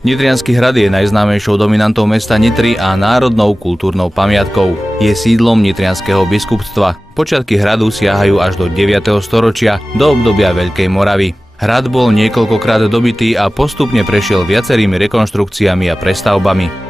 Nitrianský hrad je najznámejšou dominantou mesta Nitry a národnou kultúrnou pamiatkou. Je sídlom Nitrianského biskupstva. Počiatky hradu siahajú až do 9. storočia, do obdobia Veľkej Moravy. Hrad bol niekoľkokrát dobitý a postupne prešiel viacerými rekonštrukciami a prestavbami.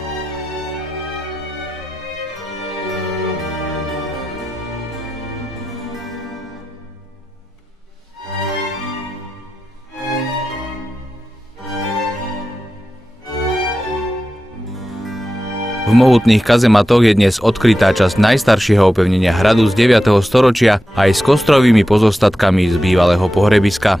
V mohutných kazematoch je dnes odkrytá časť najstaršieho opevnenia hradu z 9. storočia aj s kostrovými pozostatkami z bývalého pohrebiska.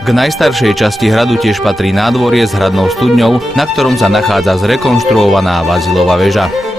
K najstaršej časti hradu tiež patrí nádvorie s hradnou studňou, na ktorom sa nachádza zrekonštruovaná Vazilová väža.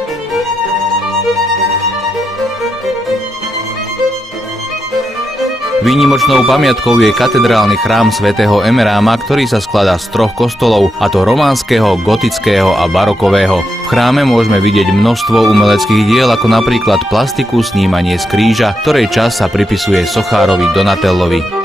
Výnimočnou pamiatkou je katedrálny chrám svätého Emeráma, ktorý sa skladá z troch kostolov, a to románskeho, gotického a barokového. V chráme môžeme vidieť množstvo umeleckých diel, ako napríklad plastiku snímanie z kríža, ktorej čas sa pripisuje sochárovi Donatellovi.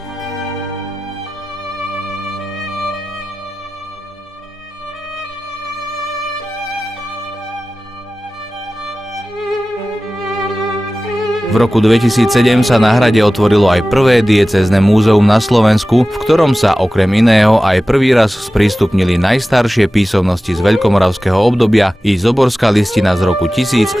V roku 2007 sa na hrade otvorilo aj prvé diecezne múzeum na Slovensku, v ktorom sa okrem iného aj prvý raz sprístupnili najstaršie písomnosti z veľkomoravského obdobia i zoborská listina z roku 1111.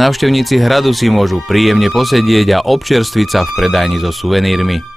Návštevníci hradu si môžu príjemne posedieť a občerstviť sa v predajni so suvenírmi.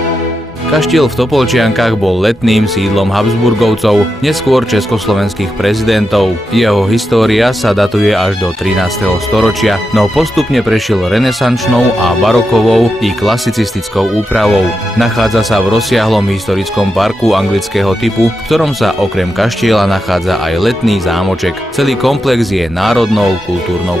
Kaštiel v Topolčiankách bol letným sídlom Habsburgovcov, neskôr československých prezidentov. Jeho história sa datuje až do 13. storočia, no postupne prešiel renesančnou a barokovou i klasicistickou úpravou. Nachádza sa v rozsiahlom historickom parku anglického typu, v ktorom sa okrem kaštiela nachádza aj letný zámoček. Celý komplex je národnou kultúrnou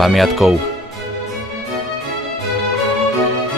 pamiatkou.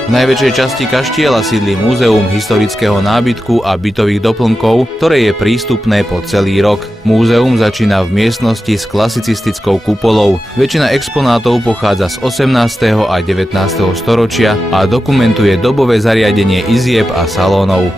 V najväčšej časti kaštiela sídli Múzeum historického nábytku a bytových doplnkov, ktoré je prístupné po celý rok. Múzeum začína v miestnosti s klasicistickou kupolou. Väčšina exponátov pochádza z 18. a 19. storočia a dokumentuje dobové zariadenie izieb a salónov.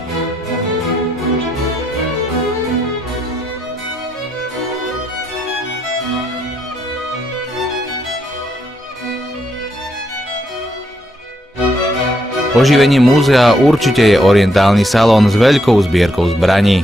Oživením múzea určite je orientálny salón s veľkou zbierkou zbraní.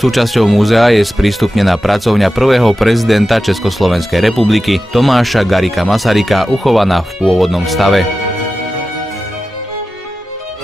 Súčasťou múzea je sprístupnená pracovňa prvého prezidenta Československej republiky Tomáša Garika Masarika uchovaná v pôvodnom stave.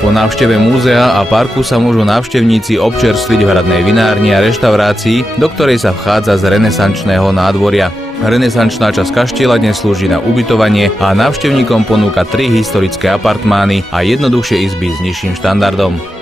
Po návšteve múzea a parku sa môžu návštevníci občerstviť v hradnej vinárni a reštaurácii, do ktorej sa vchádza z renesančného nádvoria. Renesančná časť kaštieľa dnes slúži na ubytovanie a návštevníkom ponúka tri historické apartmány a jednoduchšie izby s nižším štandardom.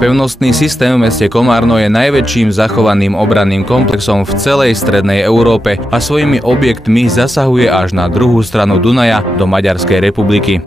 Pevnostný systém v meste Komárno je najväčším zachovaným obranným komplexom v celej strednej Európe a svojimi objektmi zasahuje až na druhú stranu Dunaja do Maďarskej republiky.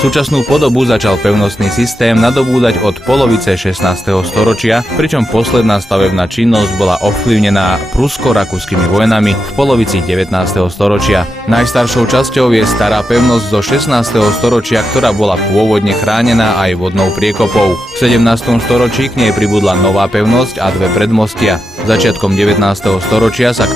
Súčasnú podobu začal pevnostný systém nadobúdať od polovice 16. storočia, pričom posledná stavebná činnosť bola ovplyvnená prusko-rakúskymi vojnami v polovici 19. storočia. Najstaršou časťou je stará pevnosť zo 16. storočia, ktorá bola pôvodne chránená aj vodnou priekopou. V 17. storočí k nej pribudla nová pevnosť a dve predmostia. Začiatkom 19. storočia sa k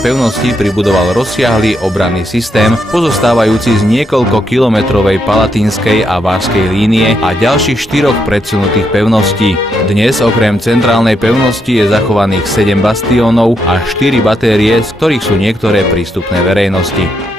pevnosti pribudoval rozsiahlý obranný systém, pozostávajúci z niekoľko kilometrovej palatínskej a vážskej línie a ďalších štyroch predsunutých pevností. Dnes okrem centrálnej pevnosti je zachovaných 7 bastiónov a 4 batérie, z ktorých sú niektoré prístupné verejnosti.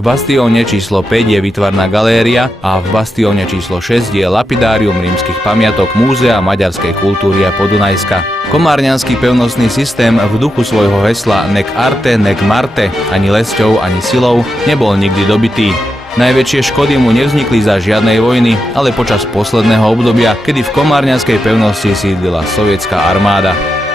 Bastióne číslo 5 je vytvarná galéria a v bastióne číslo 6 je lapidárium rímskych pamiatok Múzea maďarskej kultúry a Podunajska. Komárňanský pevnostný systém v duchu svojho hesla Nek arte, nek marte, ani lesťou, ani silou, nebol nikdy dobitý. Najväčšie škody mu nevznikli za žiadnej vojny, ale počas posledného obdobia, kedy v Komárňanskej pevnosti sídlila sovietská armáda.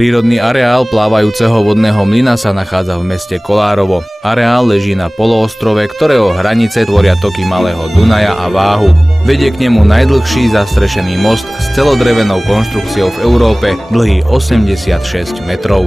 Prírodný areál plávajúceho vodného mlyna sa nachádza v meste Kolárovo. Areál leží na poloostrove, ktorého hranice tvoria toky Malého Dunaja a Váhu. Vedie k nemu najdlhší zastrešený most s celodrevenou konštrukciou v Európe, dlhý 86 metrov.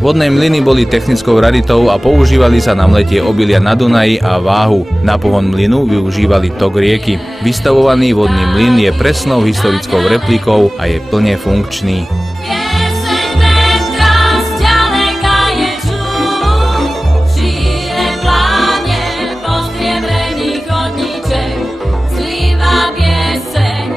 Vodné mlyny boli technickou raritou a používali sa na mletie obilia na Dunaji a váhu. Na pohon mlynu využívali tok rieky. Vystavovaný vodný mlyn je presnou historickou replikou a je plne funkčný.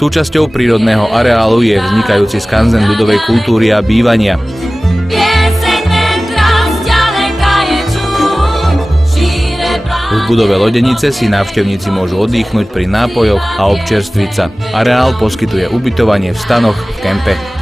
Súčasťou prírodného areálu je vznikajúci skanzen ľudovej kultúry a bývania. V budove Lodenice si návštevníci môžu oddychnúť pri nápojoch a občerstviť sa. Areál poskytuje ubytovanie v stanoch v kempe.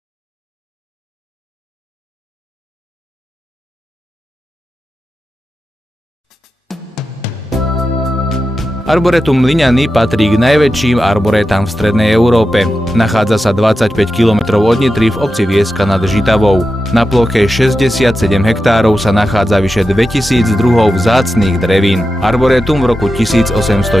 Arboretum Mlyňany patrí k najväčším arboretám v strednej Európe. Nachádza sa 25 km od Nitry v obci Vieska nad Žitavou. Na ploche 67 hektárov sa nachádza vyše 2000 druhov vzácných drevín. Arboretum v roku 1892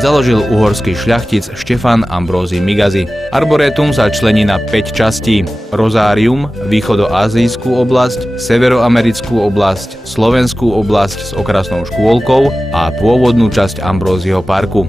založil uhorský šľachtic Štefan Ambrózy Migazy. Arboretum sa člení na 5 častí. Rozárium, východoazijskú oblasť, severoamerickú oblasť, slovenskú oblasť s okrasnou škôlkou a pôvodnú časť časť Ambrózieho parku.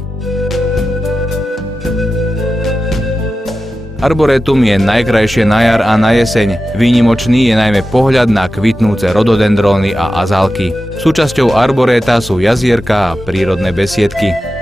Arboretum je najkrajšie na jar a na jeseň. Výnimočný je najmä pohľad na kvitnúce rododendróny a azálky. Súčasťou arboréta sú jazierka a prírodné besiedky.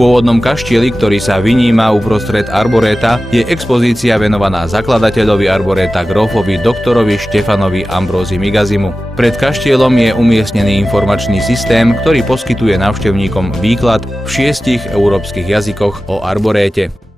Pôvodnom kaštieli, ktorý sa vyníma uprostred arboréta, je expozícia venovaná zakladateľovi arboréta Grofovi doktorovi Štefanovi Ambrózi Migazimu. Pred kaštielom je umiestnený informačný systém, ktorý poskytuje návštevníkom výklad v šiestich európskych jazykoch o arboréte.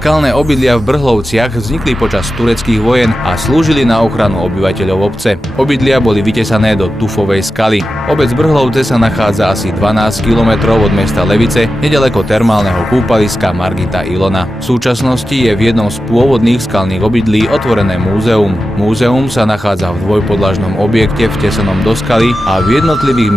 Skalné obydlia v Brhlovciach vznikli počas tureckých vojen a slúžili na ochranu obyvateľov obce. Obydlia boli vytesané do tufovej skaly. Obec Brhlovce sa nachádza asi 12 km od mesta Levice, nedaleko termálneho kúpaliska Margita Ilona. V súčasnosti je v jednom z pôvodných skalných obydlí otvorené múzeum. Múzeum sa nachádza v dvojpodlažnom objekte vtesanom do skaly a v jednotlivých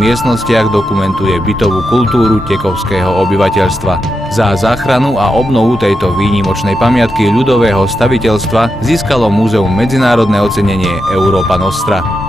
miestnostiach dokumentuje bytovú kultúru tekovského obyvateľstva. Za záchranu a obnovu tejto výnimočnej pamiatky ľudového staviteľstva získalo múzeum medzinárodné ocenenie Európa Nostra.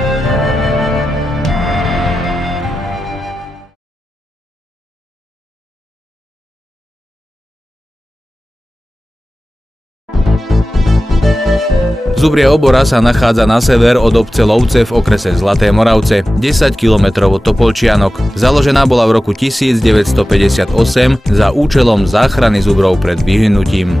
Zubrie obora sa nachádza na sever od obce Lovce v okrese Zlaté Moravce, 10 km od Topolčianok. Založená bola v roku 1958 za účelom záchrany zubrov pred vyhnutím.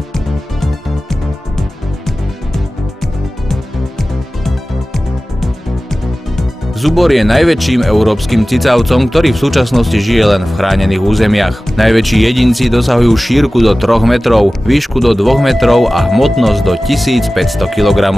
Zubor je najväčším európskym cicavcom, ktorý v súčasnosti žije len v chránených územiach. Najväčší jedinci dosahujú šírku do 3 metrov, výšku do 2 metrov a hmotnosť do 1500 kg.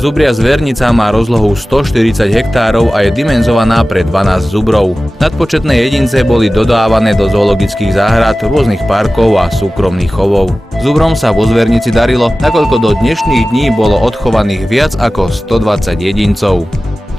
Zubria zvernica má rozlohu 140 hektárov a je dimenzovaná pre 12 zubrov. Nadpočetné jedince boli dodávané do zoologických záhrad, rôznych parkov a súkromných chovov. Zubrom sa vo zvernici darilo, nakoľko do dnešných dní bolo odchovaných viac ako 120 jedincov.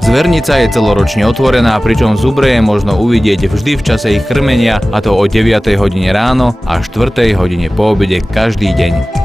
Zvernica je celoročne otvorená, pričom zubre je možno uvidieť vždy v čase ich krmenia, a to o 9. hodine ráno a 4. hodine po obede každý deň.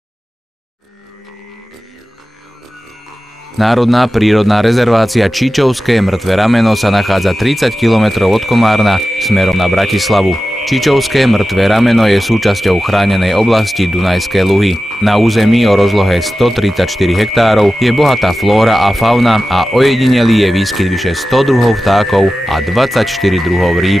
Národná prírodná rezervácia Číčovské mŕtve rameno sa nachádza 30 km od Komárna smerom na Bratislavu. Čičovské mŕtve rameno je súčasťou chránenej oblasti Dunajské luhy. Na území o rozlohe 134 hektárov je bohatá flóra a fauna a ojedinelý je výskyt vyše 100 druhov vtákov a 24 druhov rýb.